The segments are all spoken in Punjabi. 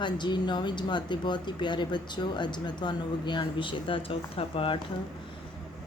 ਹਾਂਜੀ, ਨੌਵੀਂ ਜਮਾਤ ਦੇ ਬਹੁਤ ਹੀ ਪਿਆਰੇ ਬੱਚਿਓ, ਅੱਜ ਮੈਂ ਤੁਹਾਨੂੰ ਵਿਗਿਆਨ ਵਿਸ਼ੇ ਦਾ ਚੌਥਾ ਪਾਠ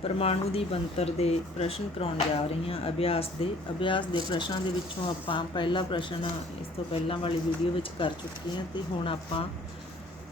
ਪਰਮਾਣੂ ਦੀ ਬਣਤਰ ਦੇ ਪ੍ਰਸ਼ਨ ਕਰਾਉਣ ਜਾ ਰਹੀ ਹਾਂ, ਅਭਿਆਸ ਦੇ। ਅਭਿਆਸ ਦੇ ਪ੍ਰਸ਼ਨਾਂ ਦੇ ਵਿੱਚੋਂ ਆਪਾਂ ਪਹਿਲਾ ਪ੍ਰਸ਼ਨ ਇਸ ਤੋਂ ਪਹਿਲਾਂ ਵਾਲੀ ਵੀਡੀਓ ਵਿੱਚ ਕਰ ਚੁੱਕੇ ਹਾਂ ਤੇ ਹੁਣ ਆਪਾਂ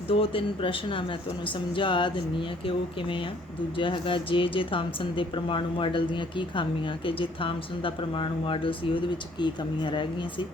ਦੋ ਤਿੰਨ ਪ੍ਰਸ਼ਨ ਆ ਮੈਂ ਤੁਹਾਨੂੰ ਸਮਝਾ ਦਿੰਨੀ ਆ ਕਿ ਉਹ ਕਿਵੇਂ ਆ। ਦੂਜਾ ਹੈਗਾ, ਜੇ ਜੇ ਥਾਮਸਨ ਦੇ ਪਰਮਾਣੂ ਮਾਡਲ ਦੀਆਂ ਕੀ ਖਾਮੀਆਂ, ਕਿ ਜੇ ਥਾਮਸਨ ਦਾ ਪਰਮਾਣੂ ਮਾਡਲ ਸੀ, ਉਹਦੇ ਵਿੱਚ ਕੀ ਕਮੀਆਂ ਰਹਿ ਗਈਆਂ ਸੀ।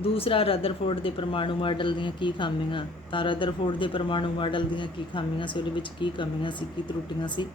ਦੂਸਰਾ ਰਦਰਫੋਰਡ ਦੇ ਪਰਮਾਣੂ ਮਾਡਲ ਦੀਆਂ ਕੀ ਖਾਮੀਆਂ? ਤਾਂ ਰਦਰਫੋਰਡ ਦੇ ਪਰਮਾਣੂ ਮਾਡਲ ਦੀਆਂ ਕੀ ਖਾਮੀਆਂ ਸੀ? ਉਹਦੇ ਵਿੱਚ ਕੀ ਕਮੀਆਂ ਸੀ? ਕੀ ਤਰੁੱਟੀਆਂ ਸੀ?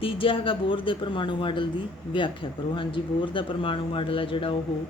ਤੀਜਾ ਹੈਗਾ ਬੋਰ ਦੇ ਪਰਮਾਣੂ ਮਾਡਲ ਦੀ ਵਿਆਖਿਆ ਕਰੋ। ਹਾਂਜੀ, ਬੋਰ ਦਾ ਪਰਮਾਣੂ ਮਾਡਲ ਆ ਜਿਹੜਾ ਉਹ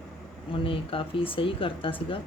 ਉਹਨੇ ਕਾਫੀ ਸਹੀ ਕਰਤਾ ਸੀਗਾ।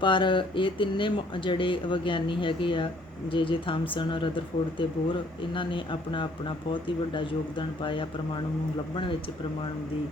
ਪਰ ਇਹ ਤਿੰਨੇ ਮ- ਜਿਹੜੇ ਵਿਗਿਆਨੀ ਹੈਗੇ ਆ, ਜੇ ਜੇ ਥਾਮਸਨ, ਰਦਰਫੋਰਡ ਤੇ ਬੋਰ, ਇਹਨਾਂ ਨੇ ਆਪਣਾ ਆਪਣਾ ਬਹੁਤ ਹੀ ਵੱਡਾ ਯੋਗਦਾਨ ਪਾਇਆ ਪਰਮਾਣੂ ਨੂੰ ਲੱਭਣ ਵਿੱਚ, ਪਰਮਾਣੂ ਦੀ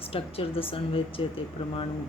ਸਟਰਕਚਰ ਦੱਸਣ ਵਿੱਚ ਤੇ ਪਰਮਾਣੂ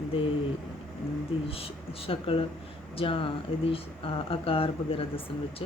ਦੇ, ਦੀ ਸ਼ਕਲ ਜਾਂ ਇਹਦੀ ਆਕਾਰ ਵਗੈਰਾ ਦੱਸਣ ਵਿੱਚ,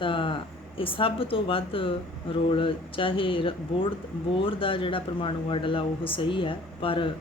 ਤਾਂ ਇਹ ਸਭ ਤੋਂ ਵੱਧ ਰੋਲ ਚਾਹੇ ਰ- ਬੋਰ ਬੋਰ ਦਾ ਜਿਹੜਾ ਪਰਮਾਣੂ ਮਾਡਲ ਆ, ਉਹ ਸਹੀ ਹੈ, ਪਰ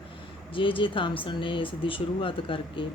ਜੇ ਜੇ ਥਾਮਸਨ ਨੇ ਇਸ ਦੀ ਸ਼ੁਰੂਆਤ ਕਰਕੇ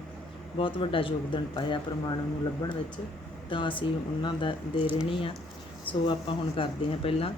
ਬਹੁਤ ਵੱਡਾ ਯੋਗਦਾਨ ਪਾਇਆ ਪਰਮਾਣੂ ਨੂੰ ਲੱਭਣ ਵਿੱਚ, ਤਾਂ ਅਸੀਂ ਉਹਨਾਂ ਦਾ, ਦੇ ਰਹਿਣੀ ਆ ਸੋ ਆਪਾਂ ਹੁਣ ਕਰਦੇ ਹਾਂ ਪਹਿਲਾਂ।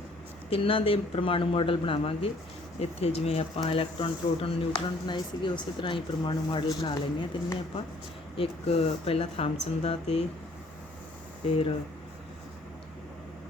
ਤਿੰਨਾਂ ਦੇ ਪਰਮਾਣੂ ਮਾਡਲ ਬਣਾਵਾਂਗੇ। ਇੱਥੇ ਜਿਵੇਂ ਆਪਾਂ ਇਲੈਕਟ੍ਰੋਨ ਪ੍ਰੋਟੋਨ ਨਿਊਟਰੋਨ ਬਣਾਏ ਸੀਗੇ, ਉਸੇ ਤਰ੍ਹਾਂ ਹੀ ਪਰਮਾਣੂ ਮਾਡਲ ਬਣਾ ਲੈਣੇ ਆ ਤਿੰਨੇ ਆਪਾਂ ਇੱਕ ਪਹਿਲਾਂ ਥਾਮਸਨ ਦਾ ਤੇ ਫਿਰ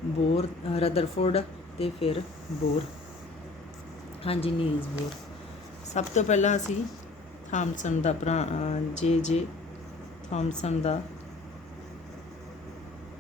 ਬੋਰ, ਰਦਰਫੋਰਡ ਤੇ ਫਿਰ ਬੋਰ। ਹਾਂਜੀ, ਨੀਲਸ ਬੋਰ। ਸਭ ਤੋਂ ਪਹਿਲਾਂ ਅਸੀਂ ਥਾਮਸਨ ਦਾ ਜੇ ਜੇ ਥਾਮਸਨ ਦਾ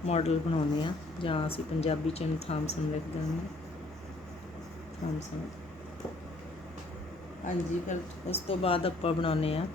ਮਾਡਲ ਬਣਾਉਂਦੇ ਆ ਜਾਂ ਅਸੀਂ ਪੰਜਾਬੀ ਚ ਇਹਨੂੰ ਥਾਮਸਨ ਲਿਖ ਦਿੰਦੇ ਹਾਂ। ਥਾਮਸਨ। ਹਾਂਜੀ, ਫਿਰ ਉਸ ਤੋਂ ਬਾਅਦ ਆਪਾਂ ਬਣਾਉਂਦੇ ਆ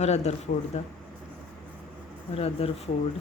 ਰਦਰਫੋਰਡ ਦਾ। ਰਦਰਫੋਰਡ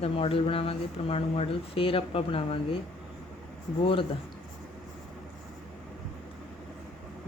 ਦਾ ਮਾਡਲ ਬਣਾਵਾਂਗੇ, ਪਰਮਾਣੂ ਮਾਡਲ ਫਿਰ ਆਪਾਂ ਬਣਾਵਾਂਗੇ ਬੋਰ ਦਾ।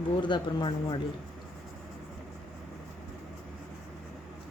ਬੋਰ ਦਾ ਪਰਮਾਣੂ ਮਾਡਲ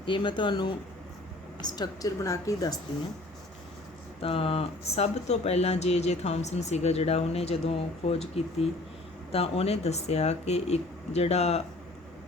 ਇਹ ਮੈਂ ਤੁਹਾਨੂੰ ਸਟਰਕਚਰ ਬਣਾ ਕੇ ਹੀ ਦੱਸਦੀ ਹਾਂ। ਤਾਂ ਸਭ ਤੋਂ ਪਹਿਲਾਂ ਜੇ ਜੇ ਥਾਮਸਨ ਸੀਗਾ ਜਿਹੜਾ, ਉਹਨੇ ਜਦੋਂ ਖੋਜ ਕੀਤੀ ਤਾਂ ਉਹਨੇ ਦੱਸਿਆ ਕਿ ਇੱਕ ਜਿਹੜਾ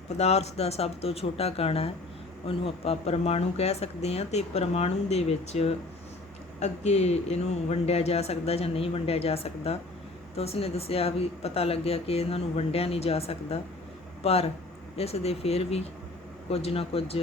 ਪਦਾਰਥ ਦਾ ਸਭ ਤੋਂ ਛੋਟਾ ਕਣ ਹੈ, ਉਹਨੂੰ ਆਪਾਂ ਪਰਮਾਣੂ ਕਹਿ ਸਕਦੇ ਹਾਂ ਤੇ ਪਰਮਾਣੂ ਦੇ ਵਿੱਚ ਅੱਗੇ ਇਹਨੂੰ ਵੰਡਿਆ ਜਾ ਸਕਦਾ ਜਾਂ ਨਹੀਂ ਵੰਡਿਆ ਜਾ ਸਕਦਾ। ਤਾਂ ਉਸਨੇ ਦੱਸਿਆ ਵੀ ਪਤਾ ਲੱਗਿਆ ਕਿ ਇਹਨਾਂ ਨੂੰ ਵੰਡਿਆ ਨਹੀਂ ਜਾ ਸਕਦਾ, ਪਰ ਇਸ ਦੇ ਫਿਰ ਵੀ ਕੁਝ ਨਾ ਕੁਝ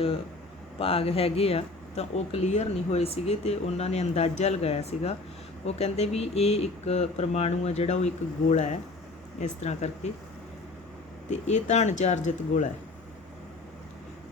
ਭਾਗ ਹੈਗੇ ਆ। ਤਾਂ ਉਹ ਕਲੀਅਰ ਨਹੀਂ ਹੋਏ ਸੀਗੇ ਤੇ ਉਹਨਾਂ ਨੇ ਅੰਦਾਜ਼ਾ ਲਗਾਇਆ ਸੀਗਾ। ਉਹ ਕਹਿੰਦੇ ਵੀ ਇਹ ਇੱਕ ਪਰਮਾਣੂ ਆ ਜਿਹੜਾ ਉਹ ਇੱਕ ਗੋਲਾ ਹੈ। ਇਸ ਤਰ੍ਹਾਂ ਕਰਕੇ। ਤੇ ਇਹ ਧਨ ਚਾਰਜਿਤ ਗੋਲਾ ਹੈ।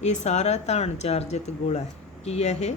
ਇਹ ਸਾਰਾ ਧਨ ਚਾਰਜਿਤ ਗੋਲਾ ਹੈ। ਕੀ ਹੈ ਇਹ?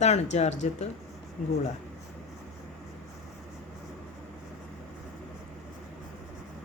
ਧਨ ਚਾਰਜਿਤ ਗੋਲਾ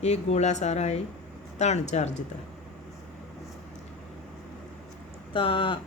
ਇਹ ਗੋਲਾ ਸਾਰਾ ਹੈ ਧਨ ਚਾਰਜਿਤ ਹੈ। ਤਾਂ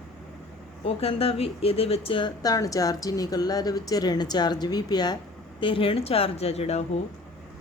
ਉਹ ਕਹਿੰਦਾ ਵੀ ਇਹਦੇ ਵਿੱਚ ਧਨ ਚਾਰਜ ਹੀ ਨਿਕਲਦਾ ਇਹਦੇ ਵਿੱਚ ਰਿਣ ਚਾਰਜ ਵੀ ਪਿਆ ਹੈ। ਤੇ ਰਿਣ ਚਾਰਜ ਆ ਜਿਹੜਾ ਉਹ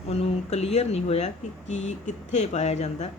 ਉਹਨੂੰ ਕਲੀਅਰ ਨਹੀਂ ਹੋਇਆ ਕਿ ਕੀ, ਕਿੱਥੇ ਪਾਇਆ ਜਾਂਦਾ।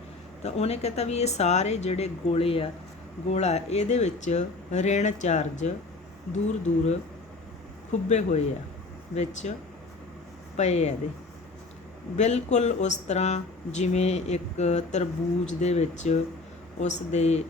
ਤਾਂ ਉਹਨੇ ਕਹਤਾ ਵੀ ਇਹ ਸਾਰੇ ਜਿਹੜੇ ਗੋਲੇ ਆ, ਗੋਲਾ ਇਹਦੇ ਵਿੱਚ ਰਿਣ ਚਾਰਜ ਦੂਰ ਦੂਰ ਖੁੱਬੇ ਹੋਏ ਆ, ਵਿੱਚ ਪਏ ਆ ਇਹਦੇ। ਬਿਲਕੁਲ ਉਸ ਤਰ੍ਹਾਂ ਜਿਵੇਂ ਇੱਕ ਤਰਬੂਜ ਦੇ ਵਿੱਚ, ਉਸ ਦੇ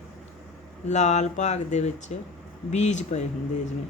ਲਾਲ ਭਾਗ ਦੇ ਵਿੱਚ ਬੀਜ ਪਏ ਹੁੰਦੇ ਜਿਵੇਂ।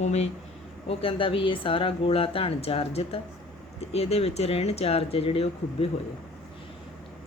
ਉਵੇਂ ਉਹ ਕਹਿੰਦਾ ਵੀ ਇਹ ਸਾਰਾ ਗੋਲਾ ਧਨ ਚਾਰਜਤ ਤੇ ਇਹਦੇ ਵਿੱਚ ਰਿਣ ਚਾਰਜ ਜਿਹੜੇ ਉਹ ਖੁੱਬੇ ਹੋਏ ਆ।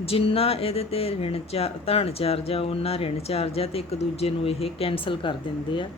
ਜਿੰਨਾ ਇਹਦੇ ਤੇ ਰਿਣ ਚਾ ਧਨ ਚਾਰਜ ਆ ਉਹਨਾਂ ਰਿਣ ਚਾਰਜ ਆ ਤੇ ਇੱਕ ਦੂਜੇ ਨੂੰ ਇਹ ਕੈਨਸਲ ਕਰ ਦਿੰਦੇ ਆ,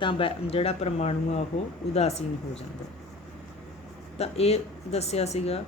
ਤਾਂ ਜਿਹੜਾ ਪਰਮਾਣੂ ਆ ਉਹ ਉਦਾਸੀਨ ਹੋ ਜਾਂਦਾ। ਤਾਂ ਇਹ ਦੱਸਿਆ ਸੀਗਾ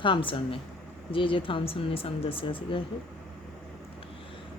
ਥਾਮਸਨ ਨੇ, ਜੇ ਜੇ ਥਾਮਸਨ ਨੇ ਸਾਨੂੰ ਦੱਸਿਆ ਸੀਗਾ ਇਹ।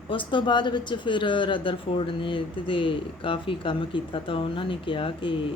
ਉਸ ਤੋਂ ਬਾਅਦ ਵਿੱਚ ਫਿਰ ਰਦਰਫੋਰਡ ਨੇ ਇਹਦੇ ਤੇ ਕਾਫੀ ਕੰਮ ਕੀਤਾ ਤਾਂ ਉਹਨਾਂ ਨੇ ਕਿਹਾ ਕਿ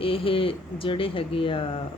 ਇਹ ਜਿਹੜੇ ਹੈਗੇ ਆ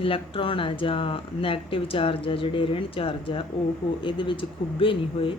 ਇਲੈਕਟ੍ਰੋਨ ਆ ਜਾਂ 네ਗੇਟਿਵ ਚਾਰਜ ਆ, ਜਿਹੜੇ ऋण ਚਾਰਜ ਆ, ਉਹ ਇਹਦੇ ਵਿੱਚ ਖੁੱਬੇ ਨਹੀਂ ਹੋਏ।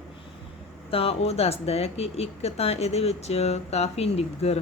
ਤਾਂ ਉਹ ਦੱਸਦਾ ਹੈ ਕਿ ਇੱਕ ਤਾਂ ਇਹਦੇ ਵਿੱਚ ਕਾਫੀ ਨਿੱਗਰ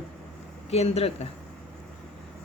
ਕੇਂਦਰਕ ਹੈ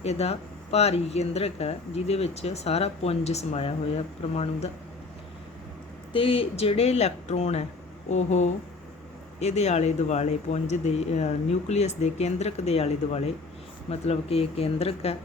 ਇਹਦਾ ਭਾਰੀ ਕੇਂਦਰਕ ਹੈ ਜਿਹਦੇ ਵਿੱਚ ਸਾਰਾ ਪੁੰਜ ਸਮਾਇਆ ਹੋਇਆ ਪਰਮਾਣੂ ਦਾ। ਤੇ ਜਿਹੜੇ ਇਲੈਕਟ੍ਰੋਨ ਹੈ ਉਹ ਇਹਦੇ ਆਲੇ ਦੁਆਲੇ ਪੁੰਜ ਦੇ ਨਿਊਕਲੀਅਸ ਦੇ ਕੇਂਦਰਕ ਦੇ ਆਲੇ ਦੁਆਲੇ ਮਤਲਬ ਕਿ ਕੇਂਦਰਕ ਹੈ।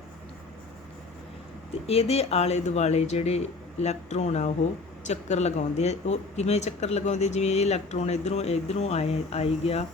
ਤੇ ਇਹਦੇ ਆਲੇ ਦੁਆਲੇ ਜਿਹੜੇ ਇਲੈਕਟ੍ਰੋਨ ਆ, ਉਹ ਚੱਕਰ ਲਗਾਉਂਦੇ ਆ। ਉਹ ਕਿਵੇਂ ਚੱਕਰ ਲਗਾਉਂਦੇ ਜਿਵੇਂ ਇਹ ਇਲੈਕਟ੍ਰੋਨ ਇਧਰੋਂ ਇਧਰੋਂ ਆਏ, ਆਈ ਗਿਆ,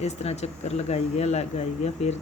ਇਸ ਤਰ੍ਹਾਂ ਚੱਕਰ ਲਗਾਈ ਗਿਆ ਲਗਾਈ ਗਿਆ, ਫਿਰ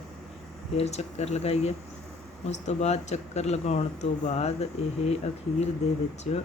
ਫਿਰ ਚੱਕਰ ਲਗਾਈ ਗਿਆ। ਉਸ ਤੋਂ ਬਾਅਦ ਚੱਕਰ ਲਗਾਉਣ ਤੋਂ ਬਾਅਦ ਇਹ ਅਖੀਰ ਦੇ ਵਿੱਚ,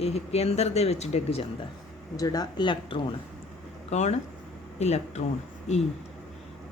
ਇਹ ਕੇਂਦਰ ਦੇ ਵਿੱਚ ਡਿੱਗ ਜਾਂਦਾ, ਜਿਹੜਾ ਇਲੈਕਟ੍ਰੋਨ ਕੌਣ? ਇਲੈਕਟ੍ਰੋਨ ਈ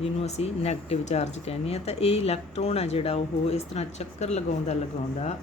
ਜਿਹਨੂੰ ਅਸੀਂ 네ਗੇਟਿਵ ਚਾਰਜ ਕਹਿੰਦੇ ਆ ਤਾਂ ਇਹ ਇਲੈਕਟ੍ਰੋਨ ਆ ਜਿਹੜਾ ਉਹ ਇਸ ਤਰ੍ਹਾਂ ਚੱਕਰ ਲਗਾਉਂਦਾ ਲਗਾਉਂਦਾ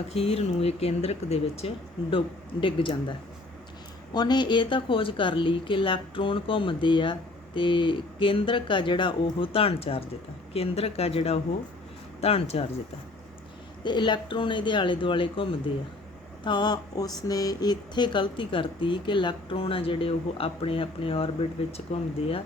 ਅਖੀਰ ਨੂੰ ਇਹ ਕੇਂਦਰਕ ਦੇ ਵਿੱਚ ਡੁੱਬ- ਡਿੱਗ ਜਾਂਦਾ ਉਹਨੇ ਇਹ ਤਾਂ ਖੋਜ ਕਰ ਲਈ ਕਿ ਇਲੈਕਟ੍ਰੋਨ ਘੁੰਮਦੇ ਆ ਤੇ ਕੇਂਦਰਕ ਆ ਜਿਹੜਾ ਉਹ ਧਨ ਚਾਰਜਿਤ ਦਿੱਤਾ, ਕੇਂਦਰਕ ਆ ਜਿਹੜਾ ਉਹ ਧਨ ਚਾਰਜਿਤ ਦਿੱਤਾ। ਤੇ ਇਲੈਕਟ੍ਰੋਨ ਇਹਦੇ ਆਲੇ ਦੁਆਲੇ ਘੁੰਮਦੇ ਆ। ਤਾਂ ਉਸਨੇ ਇੱਥੇ ਗਲਤੀ ਕਰਤੀ ਕਿ ਇਲੈਕਟ੍ਰੋਨ ਆ ਜਿਹੜੇ ਉਹ ਆਪਣੇ ਆਪਣੇ ਆਰਬਿਟ ਵਿੱਚ ਘੁੰਮਦੇ ਆ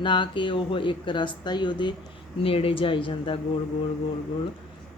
ਨਾ ਕਿ ਉਹ ਇੱਕ ਰਸਤਾ ਹੀ ਉਹਦੇ ਨੇੜੇ ਜਾਈ ਜਾਂਦਾ ਗੋਲ ਗੋਲ ਗੋਲ ਗੋਲ।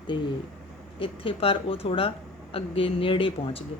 ਤੇ ਇੱਥੇ ਪਰ ਉਹ ਥੋੜਾ ਅੱਗੇ ਨੇੜੇ ਪਹੁੰਚ ਗਏ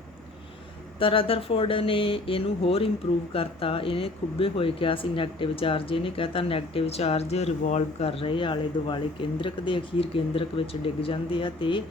ਤਾਂ ਰਦਰਫੋਰਡ ਨੇ ਇਹਨੂੰ ਹੋਰ ਇੰਪਰੂਵ ਕਰਤਾ। ਇਹਨੇ ਖੁੱਬੇ ਹੋਏ ਕਿਹਾ ਸੀ 네ਗੇਟਿਵ ਚਾਰਜ ਇਹਨੇ ਕਹਤਾ 네ਗੇਟਿਵ ਚਾਰਜ ਰਿਵੋਲਵ ਕਰ ਰਹੇ ਆਲੇ ਦੁਆਲੇ ਕੇਂਦਰਕ ਦੇ ਅਖੀਰ ਕੇਂਦਰਕ ਵਿੱਚ ਡਿੱਗ ਜਾਂਦੇ ਆ ਤੇ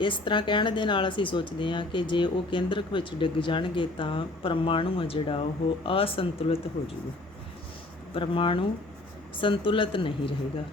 ਇਸ ਤਰ੍ਹਾਂ ਕਹਿਣ ਦੇ ਨਾਲ ਅਸੀਂ ਸੋਚਦੇ ਹਾਂ ਕਿ ਜੇ ਉਹ ਕੇਂਦਰਕ ਵਿੱਚ ਡਿੱਗ ਜਾਣਗੇ ਤਾਂ ਪਰਮਾਣੂ ਆ ਜਿਹੜਾ ਉਹ ਅਸੰਤੁਲਿਤ ਹੋ ਜਾਊਗਾ ਪਰਮਾਣੂ ਸੰਤੁਲਿਤ ਨਹੀਂ ਰਹੇਗਾ।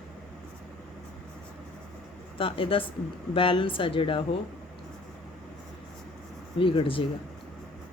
ਤਾਂ ਇਹਦਾ ਬੈਲੈਂਸ ਆ ਜਿਹੜਾ ਉਹ ਵਿਗੜ ਜਾਏਗਾ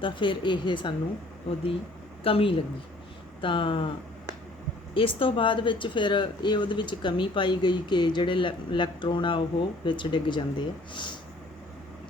ਤਾਂ ਫਿਰ ਇਹ ਸਾਨੂੰ ਉਹਦੀ ਕਮੀ ਲੱਗੀ। ਤਾਂ ਇਸ ਤੋਂ ਬਾਅਦ ਵਿੱਚ ਫਿਰ ਇਹ ਉਹਦੇ ਵਿੱਚ ਕਮੀ ਪਾਈ ਗਈ ਕਿ ਜਿਹੜੇ ਇਲੈ- ਇਲੈਕਟ੍ਰੋਨ ਆ ਉਹ ਵਿੱਚ ਡਿੱਗ ਜਾਂਦੇ ਆ।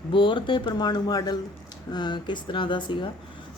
ਬੋਰ ਦੇ ਪਰਮਾਣੂ ਮਾਡਲ ਕਿਸ ਤਰ੍ਹਾਂ ਦਾ ਸੀਗਾ?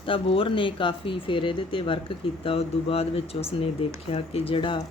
ਤਾਂ ਬੋਰ ਨੇ ਕਾਫੀ ਫਿਰ ਇਹਦੇ ਤੇ ਵਰਕ ਕੀਤਾ। ਉਸ ਤੋਂ ਬਾਅਦ ਵਿੱਚ ਉਸਨੇ ਦੇਖਿਆ ਕਿ ਜਿਹੜਾ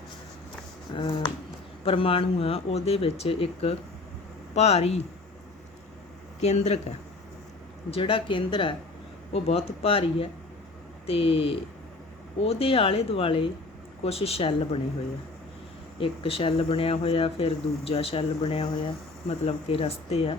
ਪਰਮਾਣੂ ਆ ਉਹਦੇ ਵਿੱਚ ਇੱਕ ਭਾਰੀ ਕੇਂਦਰਕ ਹੈ। ਜਿਹੜਾ ਕੇਂਦਰ ਹੈ, ਉਹ ਬਹੁਤ ਭਾਰੀ ਹੈ ਤੇ ਉਹਦੇ ਆਲੇ ਦੁਆਲੇ ਕੁਝ ਸ਼ੈੱਲ ਬਣੇ ਹੋਏ ਆ। ਇੱਕ ਸ਼ੈੱਲ ਬਣਿਆ ਹੋਇਆ, ਫਿਰ ਦੂਜਾ ਸ਼ੈੱਲ ਬਣਿਆ ਹੋਇਆ, ਮਤਲਬ ਕਿ ਰਸਤੇ ਆ।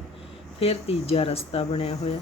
ਫਿਰ ਤੀਜਾ ਰਸਤਾ ਬਣਿਆ ਹੋਇਆ।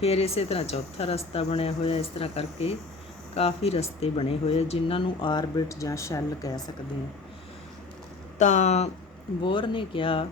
ਫਿਰ ਇਸੇ ਤਰ੍ਹਾਂ ਚੌਥਾ ਰਸਤਾ ਬਣਿਆ ਹੋਇਆ, ਇਸ ਤਰ੍ਹਾਂ ਕਰਕੇ ਕਾਫੀ ਰਸਤੇ ਬਣੇ ਹੋਏ ਜਿਨ੍ਹਾਂ ਨੂੰ ਆਰਬਿਟ ਜਾਂ ਸ਼ੈੱਲ ਕਹਿ ਸਕਦੇ ਹਾਂ ਤਾਂ ਬੋਰ ਨੇ ਕਿਹਾ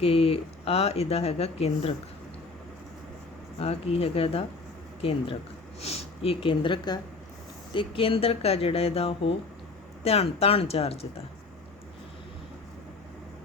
ਕਿ ਆ ਇਹਦਾ ਹੈਗਾ ਕੇਂਦਰਕ। ਆ ਕੀ ਹੈਗਾ ਇਹਦਾ? ਕੇਂਦਰਕ। ਇਹ ਕੇਂਦਰਕ ਆ ਤੇ ਕੇਂਦਰਕ ਆ ਜਿਹੜਾ ਇਹਦਾ ਉਹ ਧਿਆਨ ਧਾਨ ਚਾਰਜ ਦਾ।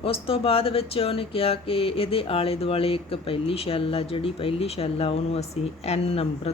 ਉਸ ਤੋਂ ਬਾਅਦ ਵਿੱਚ ਉਹਨੇ ਕਿਹਾ ਕਿ ਇਹਦੇ ਆਲੇ ਦੁਆਲੇ ਇੱਕ ਪਹਿਲੀ ਸ਼ੈੱਲ ਆ, ਜਿਹੜੀ ਪਹਿਲੀ ਸ਼ੈੱਲ ਆ, ਉਹਨੂੰ ਅਸੀਂ n ਨੰਬਰ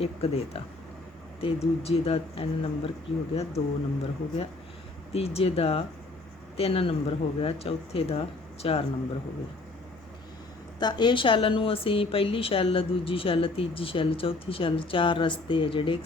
1 ਦੇਤਾ। ਤੇ ਦੂਜੇ ਦਾ n ਨੰਬਰ ਕੀ ਹੋ ਗਿਆ? 2 ਨੰਬਰ ਹੋ ਗਿਆ। ਤੀਜੇ ਦਾ 3 ਨੰਬਰ ਹੋ ਗਿਆ। ਚੌਥੇ ਦਾ 4 ਨੰਬਰ ਹੋ ਗਿਆ। ਤਾਂ ਇਹ ਸ਼ੈੱਲ ਨੂੰ ਅਸੀਂ ਪਹਿਲੀ ਸ਼ੈੱਲ, ਦੂਜੀ ਸ਼ੈੱਲ, ਤੀਜੀ ਸ਼ੈੱਲ, ਚੌਥੀ ਸ਼ੈੱਲ, ਚਾਰ ਰਸਤੇ ਆ ਜਿਹੜੇ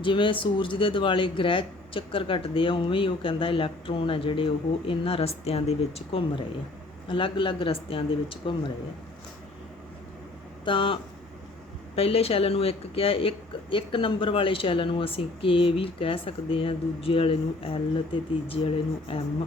ਜਿਵੇਂ ਸੂਰਜ ਦੇ ਦੁਆਲੇ ਗ੍ਰਹਿ ਚੱਕਰ ਕੱਟਦੇ ਆ, ਉਵੇਂ ਹੀ ਉਹ ਕਹਿੰਦਾ ਇਲੈਕਟ੍ਰੋਨ ਆ ਜਿਹੜੇ ਉਹ ਇਹਨਾਂ ਰਸਤਿਆਂ ਦੇ ਵਿੱਚ ਘੁੰਮ ਰਹੇ ਆ, ਅਲੱਗ-ਅਲੱਗ ਰਸਤਿਆਂ ਦੇ ਵਿੱਚ ਘੁੰਮ ਰਹੇ ਆ। ਤਾਂ ਪਹਿਲੇ ਸ਼ੈਲ ਨੂੰ ਇੱਕ ਕਿਹਾ, ਇੱਕ ਇੱਕ ਨੰਬਰ ਵਾਲੇ ਸ਼ੈਲ ਨੂੰ ਅਸੀਂ K ਵੀ ਕਹਿ ਸਕਦੇ ਆ, ਦੂਜੇ ਵਾਲੇ ਨੂੰ L ਤੇ ਤੀਜੇ ਵਾਲੇ ਨੂੰ M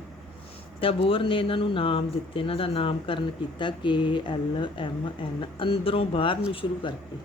ਤਾਂ ਬੋਰ ਨੇ ਇਹਨਾਂ ਨੂੰ ਨਾਮ ਦਿੱਤੇ, ਇਹਨਾਂ ਦਾ ਨਾਮਕਰਨ ਕੀਤਾ K, L, M, N, ਅੰਦਰੋਂ ਬਾਹਰ ਨੂੰ ਸ਼ੁਰੂ ਕਰਕੇ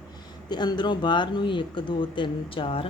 ਤੇ ਅੰਦਰੋਂ ਬਾਹਰ ਨੂੰ ਹੀ 1 2 3 4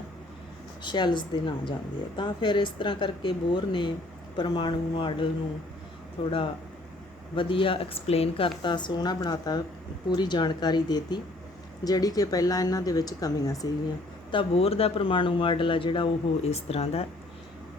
ਸ਼ੈਲਸ ਦੇ ਨਾਂ ਜਾਂਦੇ ਆ। ਤਾਂ ਫਿਰ ਇਸ ਤਰ੍ਹਾਂ ਕਰਕੇ ਬੋਰ ਨੇ ਪਰਮਾਣੂ ਮਾਡਲ ਨੂੰ ਥੋੜਾ ਵਧੀਆ ਐਕਸਪਲੇਨ ਕਰਤਾ, ਸੋਹਣਾ ਬਣਾਤਾ, ਪੂਰੀ ਜਾਣਕਾਰੀ ਦੇਤੀ, ਜਿਹੜੀ ਕਿ ਪਹਿਲਾਂ ਇਹਨਾਂ ਦੇ ਵਿੱਚ ਕਮੀਆਂ ਸੀਗੀਆਂ। ਤਾਂ ਬੋਰ ਦਾ ਪਰਮਾਣੂ ਮਾਡਲ ਆ ਜਿਹੜਾ ਉਹ ਇਸ ਤਰ੍ਹਾਂ ਦਾ ਹੈ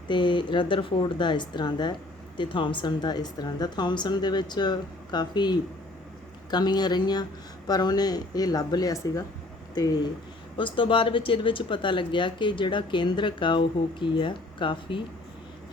ਤੇ ਰਦਰਫੋਰਡ ਦਾ ਇਸ ਤਰ੍ਹਾਂ ਦਾ ਹੈ ਤੇ ਥਾਮਸਨ ਦਾ ਇਸ ਤਰ੍ਹਾਂ ਦਾ। ਥਾਮਸਨ ਦੇ ਵਿੱਚ ਕਾਫੀ ਕਮੀਆਂ ਰਹੀਆਂ, ਪਰ ਉਹਨੇ ਇਹ ਲੱਭ ਲਿਆ ਸੀਗਾ ਤੇ ਉਸ ਤੋਂ ਬਾਅਦ ਵਿੱਚ ਇਹਦੇ ਵਿੱਚ ਪਤਾ ਲੱਗਿਆ ਕਿ ਜਿਹੜਾ ਕੇਂਦਰਕ ਆ, ਉਹ ਕੀ ਆ? ਕਾਫੀ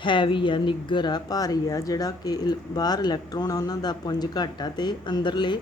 ਹੈਵੀ ਆ ਨਿੱਗਰ ਆ, ਭਾਰੀ ਆ, ਜਿਹੜਾ ਕਿ ਇਲ- ਬਾਹਰ ਇਲੈਕਟ੍ਰੋਨ ਆ, ਉਹਨਾਂ ਦਾ ਪੁੰਜ ਘੱਟ ਆ ਤੇ ਅੰਦਰਲੇ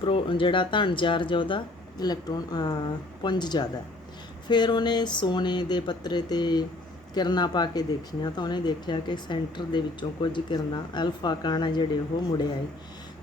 ਪ੍ਰੋ, ਜਿਹੜਾ ਧਨ ਚਾਰਜ ਆ, ਉਹਦਾ ਇਲੈਕਟ੍ਰੋਨ ਪੁੰਜ ਜ਼ਿਆਦਾ ਫਿਰ ਉਹਨੇ ਸੋਨੇ ਦੇ ਪੱਤਰੇ ਤੇ ਕਿਰਨਾਂ ਪਾ ਕੇ ਦੇਖੀਆਂ ਤਾਂ ਉਹਨੇ ਦੇਖਿਆ ਕਿ ਸੈਂਟਰ ਦੇ ਵਿੱਚੋਂ ਕੁਝ ਕਿਰਨਾਂ, ਅਲਫਾ ਕਣ ਆ ਜਿਹੜੇ ਉਹ ਮੁੜੇ ਆਏ।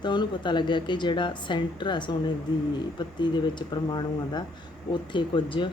ਤਾਂ ਉਹਨੂੰ ਪਤਾ ਲੱਗਿਆ ਕਿ ਜਿਹੜਾ ਸੈਂਟਰ ਆ ਸੋਨੇ ਦੀ ਪੱਤੀ ਦੇ ਵਿੱਚ ਪਰਮਾਣੂਆਂ ਦਾ ਉੱਥੇ ਕੁਝ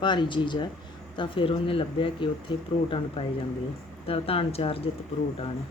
ਭਾਰੀ ਚੀਜ਼ ਹੈ, ਤਾਂ ਫਿਰ ਉਹਨੇ ਲੱਭਿਆ ਕਿ ਉੱਥੇ ਪ੍ਰੋਟਾਨ ਪਾਏ ਜਾਂਦੇ ਆ। ਤਾਂ ਧਨ ਚਾਰਜਿਤ ਪ੍ਰੋਟਾਨ ਹੈ।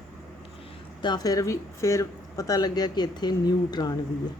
ਤਾਂ ਫਿਰ ਵੀ, ਫਿਰ ਪਤਾ ਲੱਗਿਆ ਕਿ ਇੱਥੇ ਨਿਊਟ੍ਰਾਨ ਵੀ ਹੈ।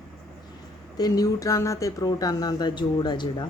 ਤੇ ਨਿਊਟ੍ਰਾਨਾਂ ਤੇ ਪ੍ਰੋਟਾਨਾਂ ਦਾ ਜੋੜ ਆ ਜਿਹੜਾ,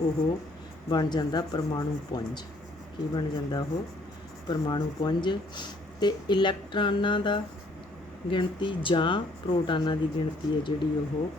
ਉਹ ਬਣ ਜਾਂਦਾ ਪਰਮਾਣੂ ਪੁੰਜ। ਕੀ ਬਣ ਜਾਂਦਾ ਉਹ? ਪਰਮਾਣੂ ਪੁੰਜ। ਤੇ ਇਲੈਕਟ੍ਰਾਨਾਂ ਦਾ ਗਿਣਤੀ ਜਾਂ ਪ੍ਰੋਟਾਨਾਂ ਦੀ ਗਿਣਤੀ ਹੈ ਜਿਹੜੀ ਉਹ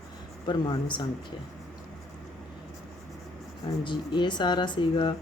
ਪਰਮਾਣੂ ਸੰਖਿਆ ਹਾਂਜੀ, ਇਹ ਸਾਰਾ ਸੀਗਾ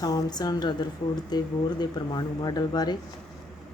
ਥਾਮਸਨ ਰਦਰਫੋਰਡ ਤੇ ਬੋਰ ਦੇ ਪਰਮਾਣੂ ਮਾਡਲ ਬਾਰੇ।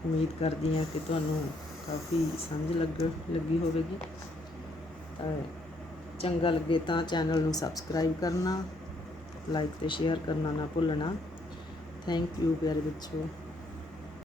ਉਮੀਦ ਕਰਦੀ ਹਾਂ ਕਿ ਤੁਹਾਨੂੰ ਕਾਫੀ ਸਮਝ ਲੱਗ, ਲੱਗੀ ਹੋਵੇਗੀ। ਤਾਂ ਚੰਗਾ ਲੱਗੇ ਤਾਂ ਚੈਨਲ ਨੂੰ ਸਬਸਕ੍ਰਾਈਬ ਕਰਨਾ, ਲਾਈਕ ਤੇ ਸ਼ੇਅਰ ਕਰਨਾ ਨਾ ਭੁੱਲਣਾ। ਥੈਂਕ ਯੂ ਪਿਆਰੇ ਬੱਚਿਓ।